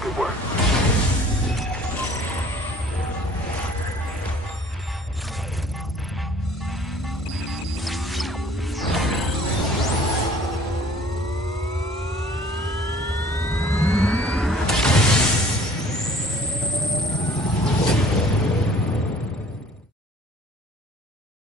Good work.